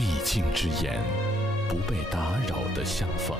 秘境之眼，不被打扰的相逢。